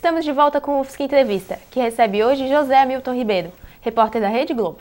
Estamos de volta com o UFSC Entrevista, que recebe hoje José Hamilton Ribeiro, repórter da Rede Globo.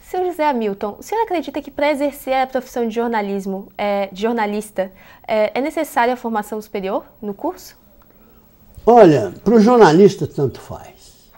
Seu José Hamilton, o senhor acredita que para exercer a profissão de jornalismo, é, de jornalista, é, é necessária a formação superior no curso? Olha, para o jornalista tanto faz.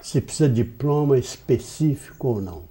Se precisa de diploma específico ou não.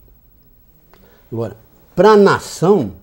Agora, para a nação,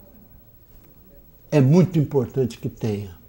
é muito importante que tenha.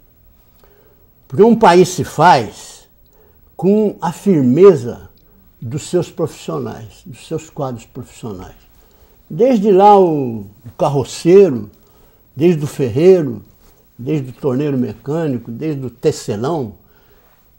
Porque um país se faz com a firmeza dos seus profissionais, dos seus quadros profissionais. Desde lá o carroceiro, desde o ferreiro, desde o torneiro mecânico, desde o tecelão.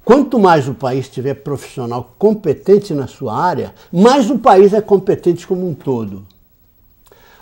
Quanto mais o país tiver profissional competente na sua área, mais o país é competente como um todo.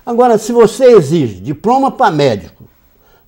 Agora, se você exige diploma para médico,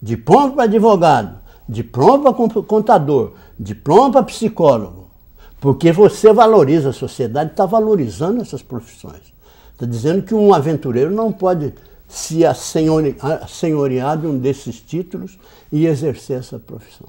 diploma para advogado, diploma contador, diploma psicólogo, porque você valoriza a sociedade, está valorizando essas profissões. Está dizendo que um aventureiro não pode se assenhorear de um desses títulos e exercer essa profissão.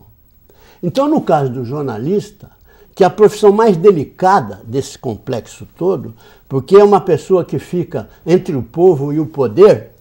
Então, no caso do jornalista, que é a profissão mais delicada desse complexo todo, porque é uma pessoa que fica entre o povo e o poder,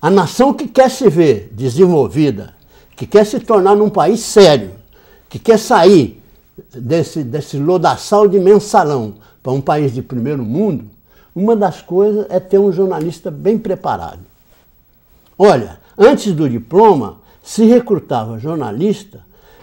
a nação que quer se ver desenvolvida, que quer se tornar num país sério, que quer sair desse, desse lodaçal de mensalão para um país de primeiro mundo, uma das coisas é ter um jornalista bem preparado. Olha, antes do diploma, se recrutava jornalista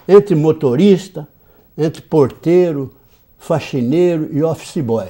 entre motorista, entre porteiro, faxineiro e office boy.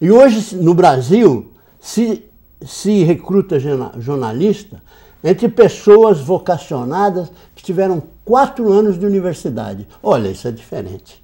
E hoje, no Brasil, se, se recruta jornalista entre pessoas vocacionadas que tiveram quatro anos de universidade. Olha, isso é diferente.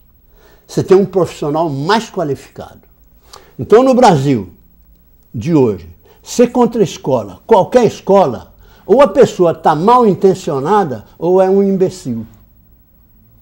Você tem um profissional mais qualificado. Então, no Brasil de hoje, ser contra a escola, qualquer escola, ou a pessoa está mal intencionada ou é um imbecil.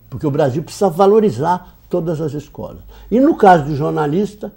Porque o Brasil precisa valorizar todas as escolas. E no caso do jornalista,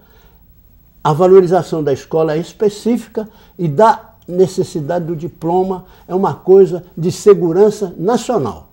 a valorização da escola é específica e da necessidade do diploma é uma coisa de segurança nacional.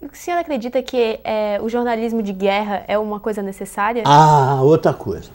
O senhor acredita que é, o jornalismo de guerra é uma coisa necessária? Ah, outra coisa.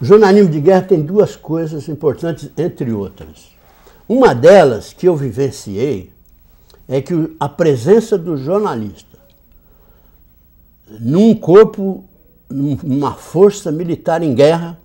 O jornalismo de guerra tem duas coisas importantes, entre outras. Uma delas que eu vivenciei é que a presença do jornalista num corpo, numa força militar em guerra,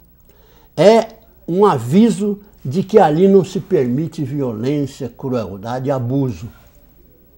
é um aviso de que ali não se permite violência, crueldade abuso.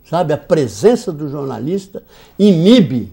Sabe, a presença do jornalista inibe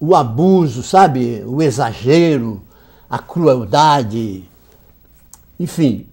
o abuso, sabe, o exagero, a crueldade. Enfim,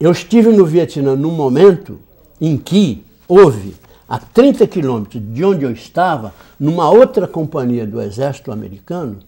eu estive no Vietnã num momento em que houve, a 30 quilômetros de onde eu estava, numa outra companhia do exército americano,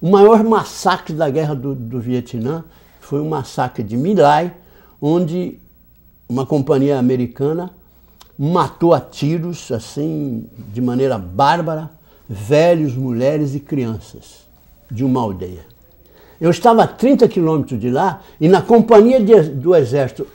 o maior massacre da guerra do, do Vietnã foi o massacre de My Lai, onde uma companhia americana matou a tiros, assim, de maneira bárbara, velhos, mulheres e crianças de uma aldeia. Eu estava a 30 quilômetros de lá e na companhia de, do exército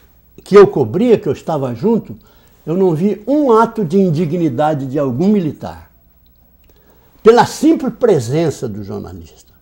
que eu cobria, que eu estava junto, eu não vi um ato de indignidade de algum militar. Pela simples presença do jornalista.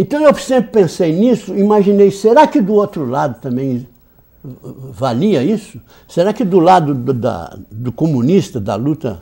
Então eu sempre pensei nisso, imaginei, será que do outro lado também valia isso? Será que do lado do, da, do comunista, da luta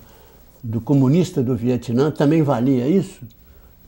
do comunista do Vietnã, também valia isso?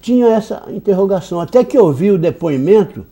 Tinha essa interrogação. Até que eu vi o depoimento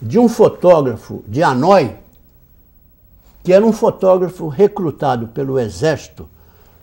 de um fotógrafo de Hanoi, que era um fotógrafo recrutado pelo exército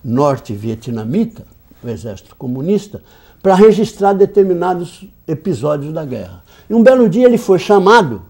norte-vietnamita, o exército comunista, para registrar determinados episódios da guerra. E um belo dia ele foi chamado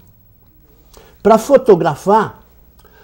para fotografar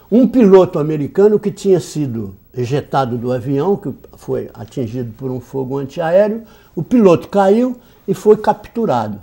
um piloto americano que tinha sido ejetado do avião, que foi atingido por um fogo antiaéreo. O piloto caiu e foi capturado.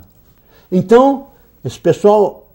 Então, esse pessoal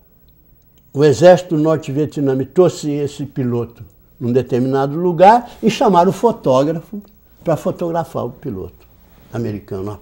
o exército norte-vietnamita trouxe esse piloto num determinado lugar e chamaram o fotógrafo para fotografar o piloto americano,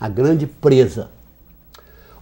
a grande presa.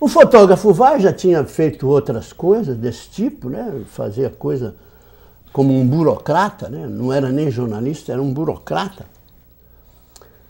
O fotógrafo vai, já tinha feito outras coisas desse tipo, né? fazia coisa como um burocrata, né? não era nem jornalista, era um burocrata.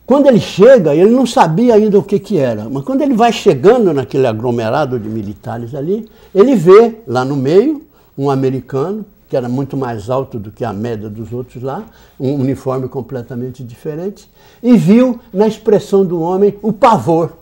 Quando ele chega, ele não sabia ainda o que, que era, mas quando ele vai chegando naquele aglomerado de militares ali, ele vê lá no meio um americano, que era muito mais alto do que a média dos outros lá, um uniforme completamente diferente, e viu na expressão do homem o pavor.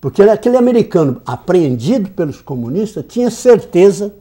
Porque aquele americano apreendido pelos comunistas tinha certeza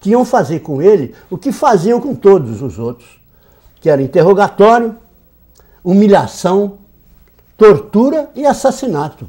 que iam fazer com ele o que faziam com todos os outros, que era interrogatório, humilhação, tortura e assassinato.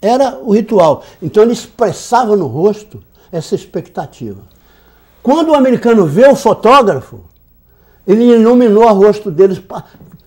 Era o ritual. Então ele expressava no rosto essa expectativa. Quando o americano vê o fotógrafo, ele iluminou o rosto deles,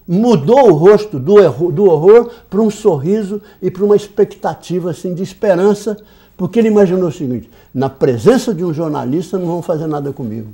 mudou o rosto do, do horror para um sorriso e para uma expectativa assim, de esperança porque ele imaginou o seguinte: na presença de um jornalista não vão fazer nada comigo.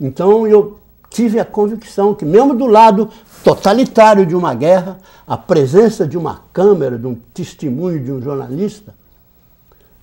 Então eu tive a convicção que, mesmo do lado totalitário de uma guerra, a presença de uma câmera, de um testemunho de um jornalista,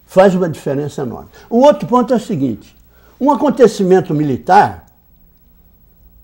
faz uma diferença enorme. O outro ponto é o seguinte: um acontecimento militar,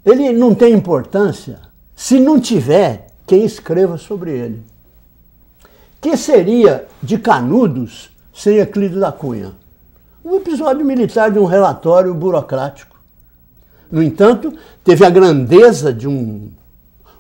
ele não tem importância se não tiver quem escreva sobre ele. Que seria de Canudos sem Euclides da Cunha. Um episódio militar de um relatório burocrático. No entanto, teve a grandeza de um,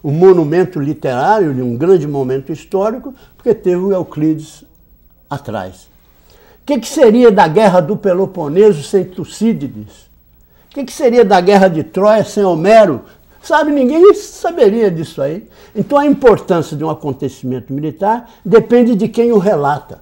um monumento literário, de um grande momento histórico, porque teve o Euclides atrás. O que, que, seria da guerra do Peloponeso sem Tucídides? O que, que seria da guerra de Troia sem Homero? Sabe, ninguém saberia disso aí. Então a importância de um acontecimento militar depende de quem o relata.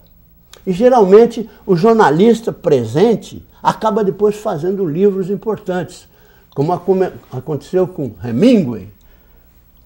E geralmente o jornalista presente acaba depois fazendo livros importantes, como aconteceu com Hemingway,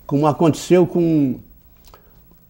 como aconteceu com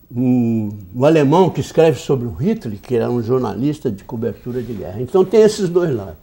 o, o, alemão que escreve sobre o Hitler, que era um jornalista de cobertura de guerra. Então tem esses dois lados.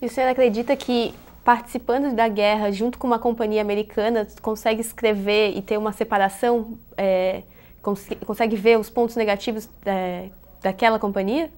E o senhor acredita que participando da guerra junto com uma companhia americana consegue escrever e ter uma separação, é, cons consegue ver os pontos negativos é, daquela companhia?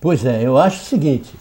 Pois é, eu acho o seguinte: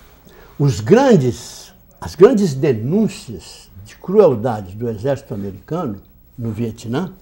os grandes, as grandes denúncias de crueldade do exército americano no Vietnã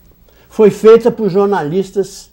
foi feita por jornalistas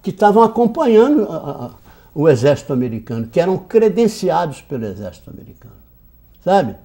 que estavam acompanhando a, a, o exército americano, que eram credenciados pelo exército americano. Sabe?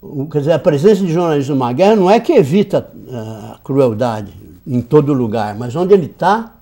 O, quer dizer, a presença de jornalistas numa guerra não é que evita a crueldade em todo lugar, mas onde ele está,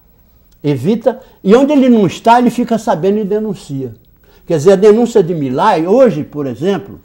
evita, e onde ele não está, ele fica sabendo e denuncia. Quer dizer, a denúncia de Milai, hoje, por exemplo,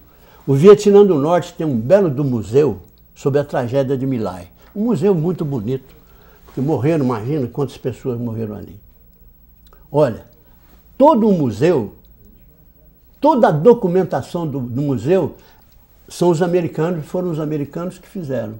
o Vietnã do Norte tem um belo do museu sobre a tragédia de Milai. Um museu muito bonito, porque morreram, imagina quantas pessoas morreram ali. Olha, todo o museu, toda a documentação do, do museu são os americanos, foram os americanos que fizeram.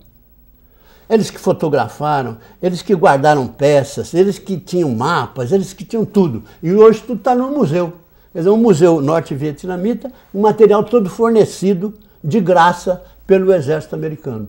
Eles que fotografaram, eles que guardaram peças, eles que tinham mapas, eles que tinham tudo. E hoje tudo está no museu. Quer dizer, um museu norte-vietnamita, um material todo fornecido de graça pelo exército americano.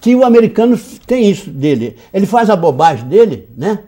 Que o americano tem isso dele. Ele faz a bobagem dele, né?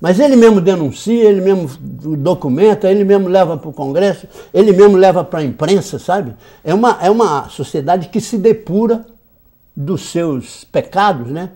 Mas ele mesmo denuncia, ele mesmo documenta, ele mesmo leva para o Congresso, ele mesmo leva para a imprensa, sabe? É uma, é uma sociedade que se depura dos seus pecados, né,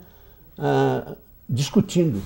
ah, discutindo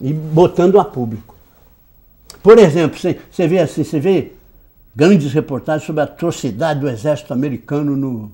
e botando a público. Por exemplo, você vê assim, você vê grandes reportagens sobre a atrocidade do exército americano no,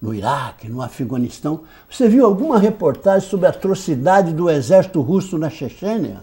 no Iraque, no Afeganistão. Você viu alguma reportagem sobre a atrocidade do exército russo na Chechênia?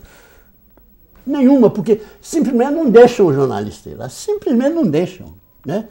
Nenhuma, porque simplesmente não deixam o jornalista ir lá, simplesmente não deixam. Né?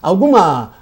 Alguma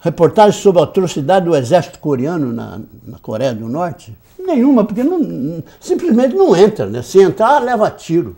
reportagem sobre a atrocidade do exército coreano na, na Coreia do Norte? Nenhuma, porque não, simplesmente não entra, né? Se entrar, leva tiro.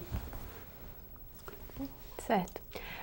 Certo.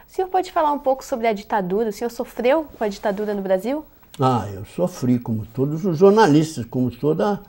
O senhor pode falar um pouco sobre a ditadura? O senhor sofreu com a ditadura no Brasil? Ah, eu sofri, como todos os jornalistas, como toda,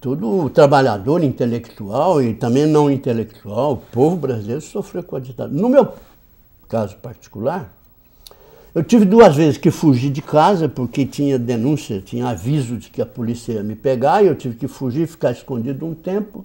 todo trabalhador intelectual e também não intelectual, o povo brasileiro sofreu com a ditadura. No meu caso particular, eu tive duas vezes que fugir de casa, porque tinha denúncia, tinha aviso de que a polícia ia me pegar, e eu tive que fugir, ficar escondido um tempo.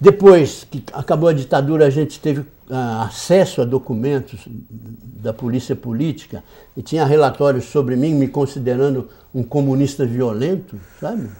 Depois que acabou a ditadura, a gente teve ah, acesso a documentos da polícia política e tinha relatórios sobre mim, me considerando um comunista violento, sabe?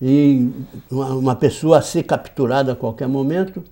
E uma, uma pessoa a ser capturada a qualquer momento.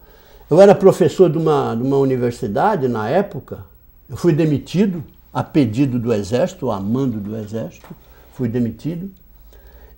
Eu era professor de uma, de uma universidade na época, eu fui demitido a pedido do Exército, a mando do Exército, fui demitido.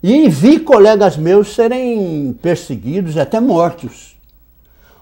E vi colegas meus serem perseguidos até mortos.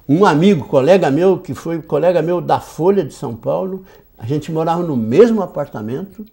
Um amigo, colega meu, que foi colega meu da Folha de São Paulo, a gente morava no mesmo apartamento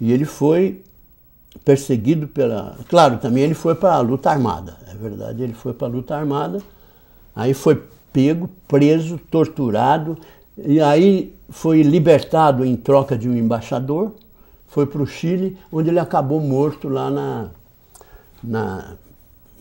e ele foi perseguido pela. Claro, também ele foi para a luta armada, é verdade, ele foi para a luta armada, aí foi pego, preso, torturado, e aí foi libertado em troca de um embaixador, foi para o Chile, onde ele acabou morto lá na, na,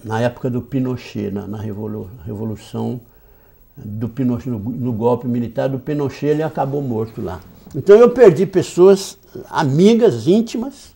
na época do Pinochet, na, na revolu revolução do Pinochet, no, no, golpe militar do Pinochet, ele acabou morto lá. Então eu perdi pessoas, amigas, íntimas,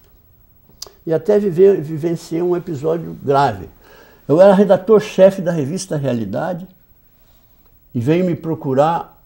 e até viver, vivenciei um episódio grave. Eu era redator-chefe da revista Realidade e veio me procurar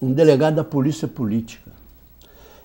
um delegado da Polícia Política.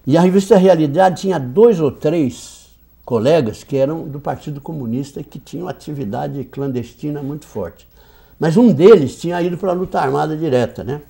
E a revista Realidade tinha dois ou três colegas que eram do Partido Comunista e que tinham atividade clandestina muito forte. Mas um deles tinha ido para a luta armada direta, né?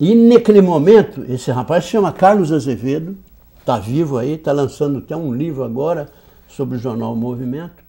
E naquele momento, esse rapaz se chama Carlos Azevedo, está vivo aí, está lançando até um livro agora sobre o jornal Movimento.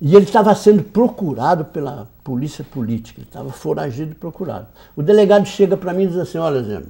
E ele estava sendo procurado pela polícia política, estava foragido e procurado. O delegado chega para mim e diz assim: Olha, Zé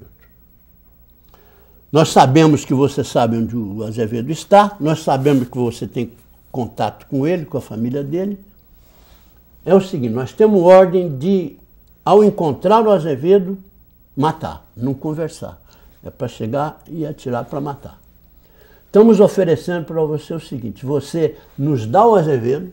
nós sabemos que você sabe onde o Azevedo está, nós sabemos que você tem contato com ele, com a família dele. É o seguinte: nós temos ordem de, ao encontrar o Azevedo, matar, não conversar. É para chegar e atirar para matar. Estamos oferecendo para você o seguinte: você nos dá o Azevedo,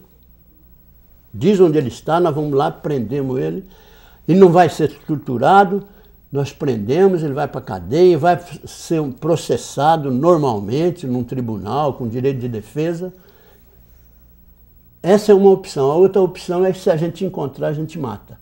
diz onde ele está, nós vamos lá, prendemos ele, e não vai ser torturado nós prendemos, ele vai para a cadeia, vai ser processado normalmente num tribunal com direito de defesa. Essa é uma opção. A outra opção é que se a gente encontrar, a gente mata.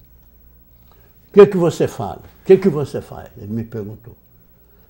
O que, que você fala? O que, que você faz? Ele me perguntou.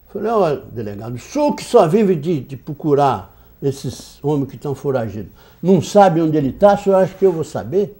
Eu falei, olha, delegado, o senhor que só vive de, de procurar esses homens que estão foragidos, não sabe onde ele está, o senhor acha que eu vou saber?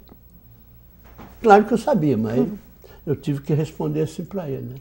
Claro que eu sabia, mas eu tive que responder assim para ele. Né?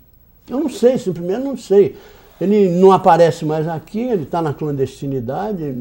Eu não sei, simplesmente não sei. Ele não aparece mais aqui, ele está na clandestinidade.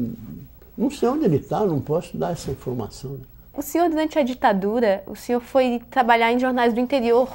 Não sei onde ele está, não posso dar essa informação. O senhor, durante a ditadura, o senhor foi trabalhar em jornais do interior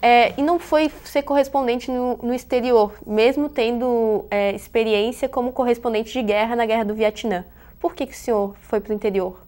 é, e não foi ser correspondente no, no exterior, mesmo tendo é, experiência como correspondente de guerra na Guerra do Vietnã. Por que, que o senhor foi para o interior?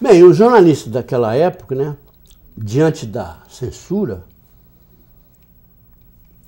Bem, os jornalistas daquela época, né, diante da censura,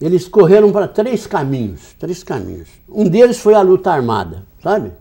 eles correram para três caminhos, três caminhos. Um deles foi a luta armada, sabe?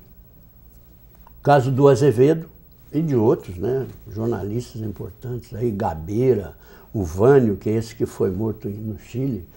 O caso do Azevedo e de outros, né? Jornalistas importantes aí, Gabeira, o Vânio, que é esse que foi morto no Chile.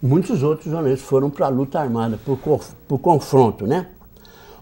Muitos outros jornalistas foram para a luta armada, por, por confronto, né?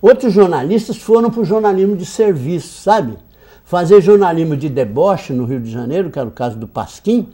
Outros jornalistas foram para o jornalismo de serviço, sabe? Fazer jornalismo de deboche no Rio de Janeiro, que era o caso do Pasquim,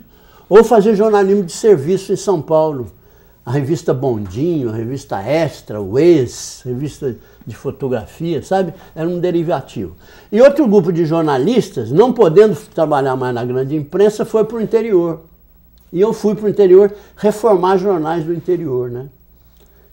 ou fazer jornalismo de serviço em São Paulo. A revista Bondinho, a revista Extra, o Ex, revista de fotografia, sabe? Era um derivativo. E outro grupo de jornalistas, não podendo trabalhar mais na grande imprensa, foi para o interior. E eu fui para o interior reformar jornais do interior, né?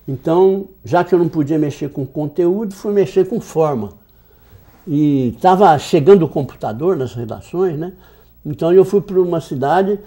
Então, já que eu não podia mexer com conteúdo, fui mexer com forma. E estava chegando o computador nas redações, né? Então eu fui para uma cidade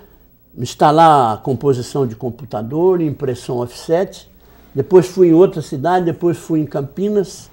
instalar a composição de computador, impressão offset. Depois fui em outra cidade, depois fui em Campinas.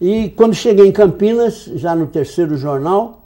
E quando cheguei em Campinas, já no terceiro jornal,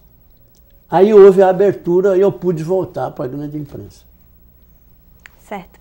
aí houve a abertura e eu pude voltar para a grande imprensa. Certo.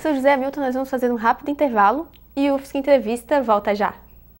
Seu José Hamilton, nós vamos fazer um rápido intervalo e o Fisca Entrevista volta já.